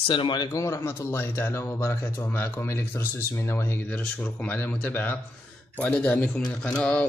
السلام عليكم ورحمة الله تعالى وبركاته. معكم إلكتروسوس من نواهي قدر أشكركم على المتابعة وعلى دعمكم للقناة.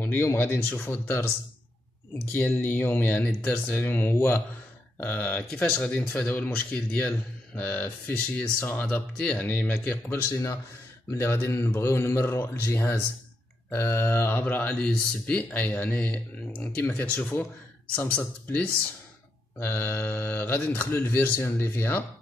واليوم غادي نشوفوا الدرس ديال اليوم يعني الدرس اليوم هو آه كيفاش غادي نتفاداو المشكل ديال آه fichier non adapté يعني ما كيقبلش لينا ملي غادي نبغيو نمروا الجهاز آه عبر ال USB أي يعني كما كتشوفوا Samsat Plus آه غادي ندخلو ال version اللي فيها.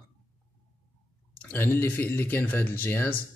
يعني اللي في اللي كان في هذا الجهاز.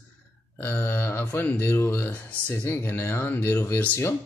آه عفوا نديرو setting هنايا نديرو version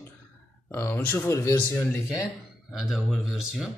آه ونشوفو ال version اللي كاين. هذا هو ال version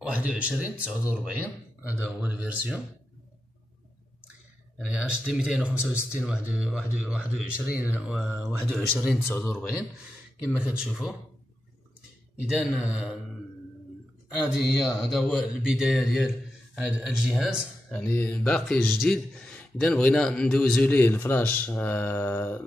واحد وعشرين تسعود وربعين هذا هو ال version يعني HD ميتين وخمسة وستين واحد واحد واحد وعشرين واحد وعشرين تسعود وربعين كما كتشوفو اذا هذه هي هذا هو البداية ديال هذا الجهاز. يعني باقي جديد. اذا بغينا ندوزو ليه الفلاش آه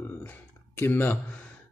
كما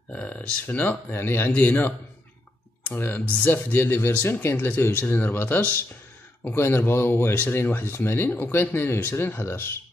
آه شفنا. يعني عندي هنا بزاف ديال les versions. كاين 23 14 وكاين 24 81 وكاين 22 11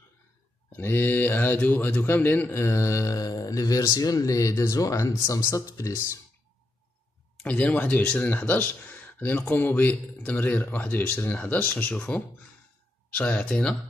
يعني هادو هادو كاملين آه les versions اللي دازو عند Samsat Plus اذا 21 11 غادي نقومو بتمرير 21 11 نشوفو. اش غيعطينا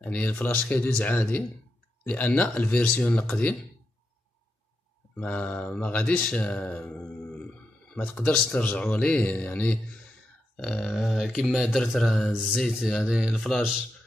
يعني الفلاش كيدوز عادي لأن ال version القديم ما ما غاديش ما تقدرش ترجعوا ليه. يعني آه كما درت راه الزيت هذه الفلاش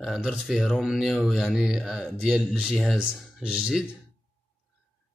درت فيه رومنيو يعني ديال الجهاز الجديد.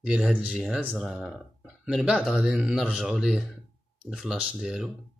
ديال هذا الجهاز راه من بعد غادي نرجعوا ليه الفلاش ديالو.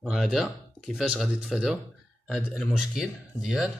وهذا كيفاش غادي تفاداو هذا المشكل ديال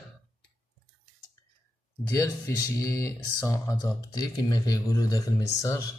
ديال fichier non adapté كما كيقولوا داك ال message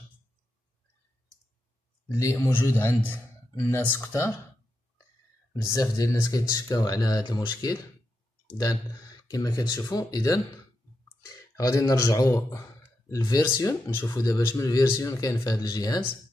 اللي موجود عند الناس كتار. بزاف ديال الناس كيتشكاو على هذا المشكل. اذا كما كتشوفوا اذا غادي نرجعوا ال version نشوفوا دابا شنو ال version كاين في هذا الجهاز.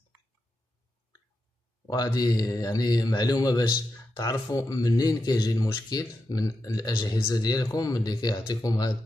وهذه يعني معلومة باش تعرفوا منين كيجي المشكل من الأجهزة ديالكم اللي كيعطيكم هذا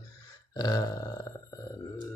آه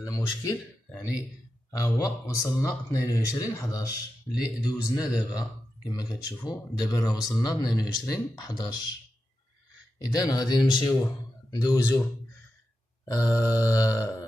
المشكل. يعني ها هو وصلنا 22 11 اللي دوزنا دابا. كما كتشوفوا دابا راه وصلنا 22 11 إذا غادي نمشيو ندوزو آه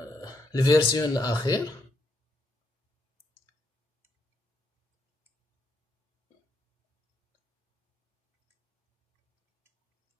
الفيرسيون الأخير.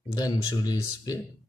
إذا نمشيو l'USB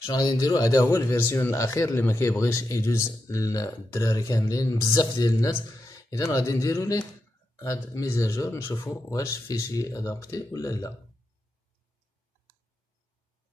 شنو غادي نديرو؟ هذا هو ال version الأخير اللي ما كيبغيش يدوز للدراري كاملين بزاف ديال الناس. إذا غادي نديرو ليه؟ هاد mise à jour نشوفو واش fichier adapté ولا لا.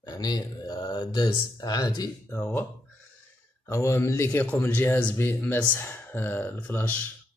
يعني داز عادي هو. هو ملي كيقوم الجهاز بمسح الفلاش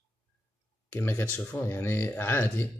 كما كتشوفوا يعني عادي.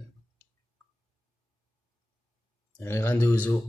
يعني غندوزو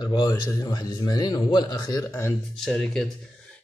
أربعة وعشرين واحد وثمانين هو الأخير عند شركة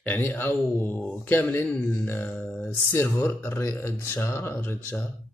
يعني أو كاملين السيرفر الريد شهر الريد شهر.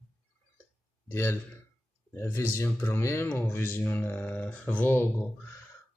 ديال فيزيون بروميوم و فيزيون فوغ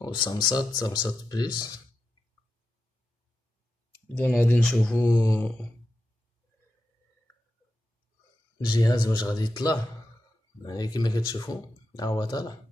و سامسات سامسات بليس اذا غادي نشوفو الجهاز واش غادي يطلع يعني كما كتشوفو ها هو طالع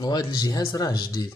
وهذا الجهاز راه جديد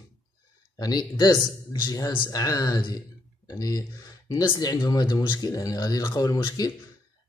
يعني داز الجهاز عادي يعني الناس اللي عندهم هذا المشكل يعني غادي يلقاو المشكل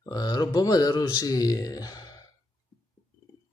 ربما داروا شي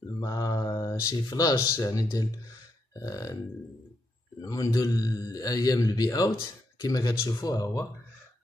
مع شي فلاش يعني ديال منذ الأيام البي اوت كما كتشوفوا ها هو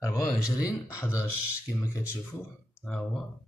24 11 كما كتشوفوا ها هو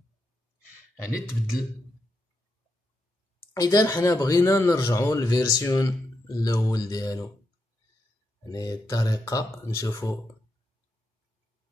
يعني تبدل. إذا حنا بغينا نرجعوا للفيرسيون الأول ديالو يعني الطريقة نشوفوا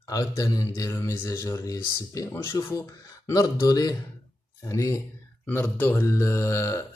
عاوتاني نديرو ميزاجور لي اس بي ونشوفوا نردو ليه يعني نردوه ل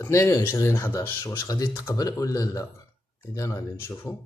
22 11 واش غادي تقبل ولا لا؟ إذا غادي نشوفوا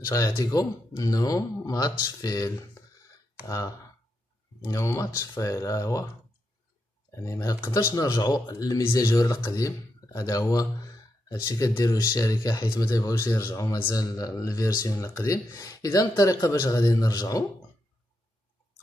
اش غيعطيكم؟ no match file. آه. no match file. ها هو. يعني ما نقدرش نرجعوا لل mise à jour القديم. هذا هو. هادشي كديرو الشركة حيت ما تيبغيوش يرجعوا مازال ال version القديم. إذا الطريقة باش غادي نرجعوا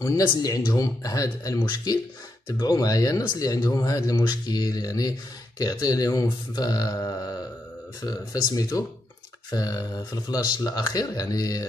والناس اللي عندهم هذا المشكل تبعوا معايا الناس اللي عندهم هذا المشكل يعني كيعطي لهم فسميتو في الفلاش الأخير يعني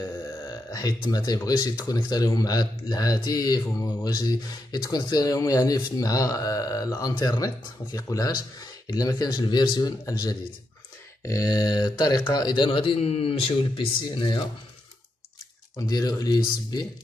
حيت ما تيبغيش يتكونيكتا لهم مع الهاتف واش يتكونيكتا لهم يعني مع الإنترنت ما كيقولهاش إلا ما كانش ال version الجديد. الطريقة إذا غادي نمشيو لل PC هنايا ونديرو ال USB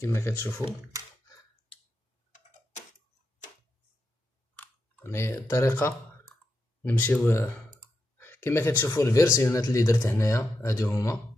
كما كتشوفوا يعني الطريقة نمشيو كما كتشوفوا الفيرسيونات اللي درت هنايا هادو هما.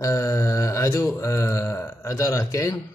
آه هادو آه هذا راه كاين.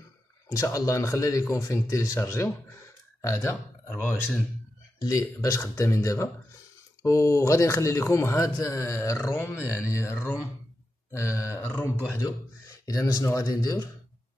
إن شاء الله نخلي لكم فين تيليشارجيو. هذا 24 اللي باش خدامين دابا. وغادي نخلي لكم هاد آه، ال ROM يعني ال ROM آه ال ROM بوحدو. إذا شنو غادي ندير؟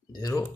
نديرو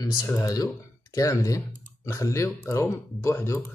نمسحو هادو كاملين. نخليو ROM بوحدو.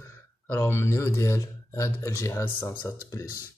ROM new ديال هاد الجهاز سامسات Plus.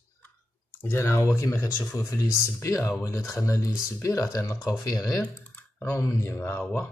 إذا ها هو كما كتشوفوا في ال USB ها هو إلا دخلنا ال USB راه تنلقاو فيه غير ROM new ها هو.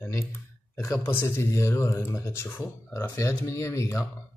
يعني ال capacité ديالو كما كتشوفوا راه فيها 8 ميغا.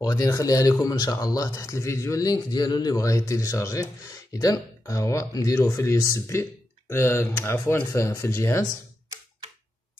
وغادي نخليها لكم إن شاء الله تحت الفيديو ال link ديالو اللي بغا يتيليشارجيه إذا ها هو نديروه في ال USB آه عفوا في الجهاز.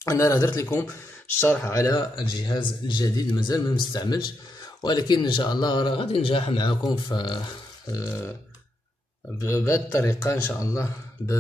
أنا راه درت لكم الشرح على الجهاز الجديد مازال ما مستعملش. ولكن إن شاء الله راه غادي نجاح معكم في بهذه الطريقة إن شاء الله. ب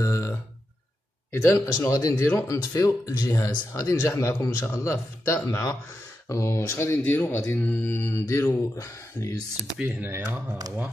اذا أشنو غادي نديرو؟ نطفيو الجهاز. غادي نجاح معكم إن شاء الله حتى مع واش غادي نديرو؟ غادي نديرو ال USB هنايا ها هو.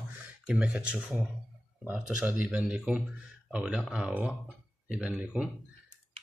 كما كتشوفوا ما عرفت واش غادي يبان لكم أو لا. ها هو يبان لكم.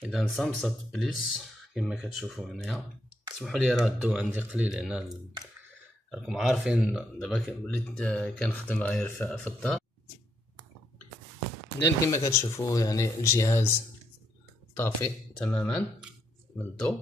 اذا سامسات Plus كما كتشوفوا هنايا. اسمحوا لي راه الضوء عندي قليل لأن راكم عارفين دابا وليت كنخدم غير في الدار. اذا كما كتشوفوا يعني الجهاز طافي تماما من الضوء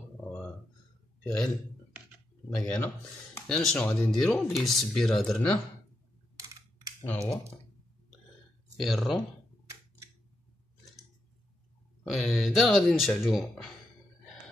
فيه غير مكانة. اذا شنو غادي نديرو؟ ال USB راه درناه ها هو. فيه ال ROM اذا غادي نشعلو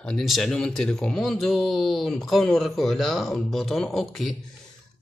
غادي نشعلو من télécommande ونبقاو نوريكو على ال bouton OK.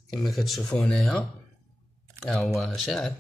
كما كتشوفوا هنايا. ها هو شاعل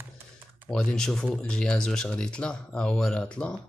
وغادي نشوفوا الجهاز واش غادي يطلع. ها هو راه طلع.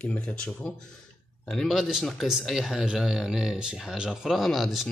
كما كتشوفوا يعني ما غاديش نقيس أي حاجة يعني شي حاجة أخرى. ما غاديش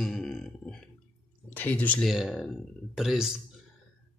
تحيدوش ليه ال prise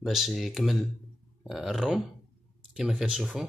باش يكمل ال ROM. كما كتشوفوا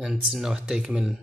نتسناو حتى يكمل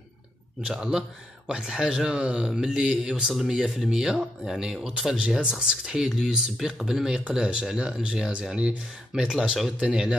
إن شاء الله. واحد الحاجة ملي يوصل في المية يعني وطفى الجهاز خصك تحيد ال USB قبل ما يقلعش على الجهاز يعني ما يطلعش عاوتاني على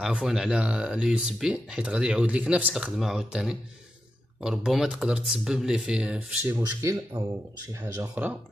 عفوا على ال USB حيت غادي يعاود لك نفس الخدمة عاوتاني وربما تقدر تسبب لي في في شي مشكل أو شي حاجة أخرى.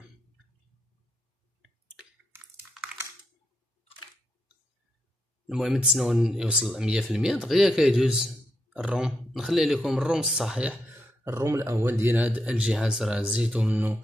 المهم تسناو يوصل مية في المية دغيا كيدوز ال ROM. نخلي لكم ال ROM الصحيح. ال ROM الأول ديال هذا الجهاز راه زيتو منه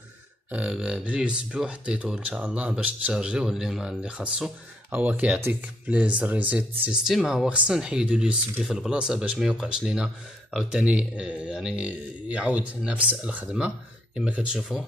آه، بال USB وحطيتو إن شاء الله باش تشارجيو اللي ما اللي خاصو. هو كيعطيك please reset system هو خصنا نحيدو بي في البلاصة باش ما يوقعش لينا عاوتاني آه، يعني يعاود نفس الخدمة كما كتشوفوا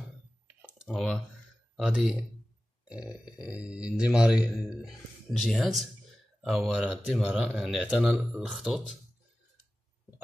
هو غادي آه، ديماري الجهاز. هو راه ديمارا يعني عطانا الخطوط.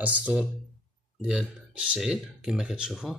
السطور ديال الشعير كما كتشوفوا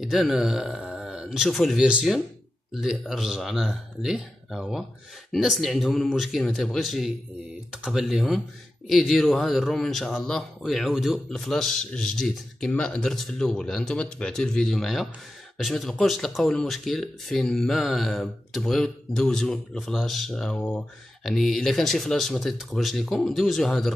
اذا آه، نشوفوا ال version اللي رجعناه ليه ها هو. الناس اللي عندهم المشكل ما تبغيش يتقبل لهم يديروا هذا ال ROM إن شاء الله ويعودوا الفلاش الجديد كما درت في الأول أنتم تبعتوا الفيديو معايا. باش ما تبقوش تلقاو المشكل فين ما تبغيو دوزوا الفلاش أو يعني إلا كان شي فلاش ما تتقبلش لكم دوزوا هذا ال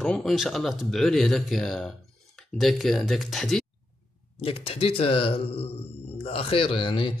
ROM وإن شاء الله تبعوا ليه داك داك داك التحديث. داك التحديث الأخير يعني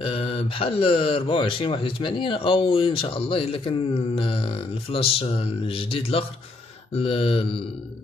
آه، بحال 24 81 أو إن شاء الله إلا كان آه، الفلاش الجديد الأخر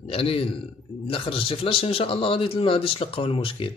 يعني الا خرجتي فلاش إن شاء الله غادي ما غاديش تلقاو المشكل.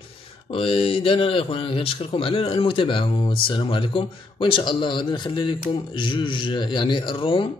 وإذا أنا اخوان كنشكركم على المتابعة والسلام عليكم. وإن شاء الله غادي نخلي لكم جوج يعني الروم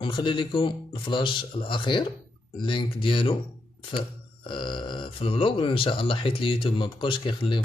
ونخلي لكم الفلاش الأخير ال link ديالو في آه، في ال blog ان شاء الله حيت اليوتيوب ما بقاوش كيخليو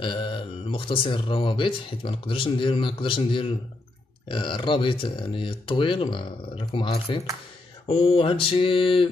آه، المختصر الروابط حيت ما نقدرش ندير ما نقدرش ندير آه، الرابط يعني الطويل راكم عارفين. وهادشي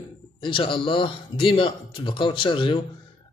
إن شاء الله ديما تبقاو تشارجيو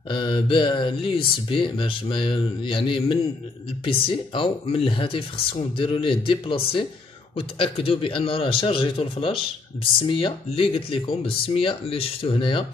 بال USB باش ما يعني من ال PC أو من الهاتف خصكم ديروا ليه déplacer وتأكدوا بأن راه شارجيتو الفلاش بالسميه اللي قلت لكم بالسميه اللي شفتو هنايا.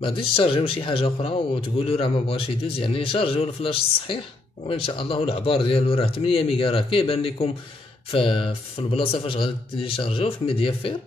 ما غاديش تشارجيو شي حاجة أخرى وتقولوا راه ما بغاش يدوز يعني شارجيو الفلاش الصحيح وإن شاء الله العبار ديالو راه 8 ميغا راه كيبان لكم. في البلاصة فاش غادي تشارجيو في MediaFire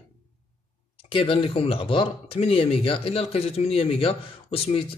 كيبان لكم العبار 8 ميغا إلا لقيتو 8 ميغا وسميت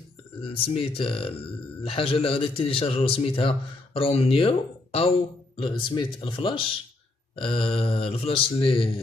سميت الحاجة اللي غادي تيليشارجو سميتها ROM new أو سميت الفلاش آه الفلاش اللي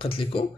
قلت لكم.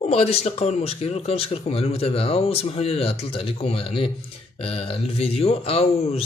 وما غاديش تلقاو المشكل وكنشكركم على المتابعة وسمحوا لي عطلت عليكم يعني آه على الفيديو أو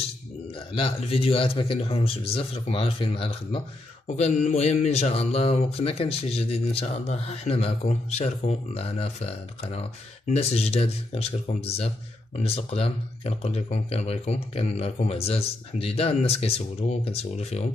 لا الفيديوهات ما كنلوحوهمش بزاف راكم عارفين مع الخدمة. وكان المهم إن شاء الله وقت ما كان شي جديد إن شاء الله إحنا معكم شاركوا معنا في القناة. الناس الجداد كنشكركم بزاف. والناس القدام كنقول لكم كنبغيكم كنراكم عزاز. الحمد لله الناس كيسولوا كنسولوا فيهم.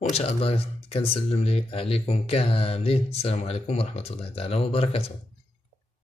وإن شاء الله كنسلم لي عليكم كاملين. السلام عليكم ورحمة الله تعالى وبركاته.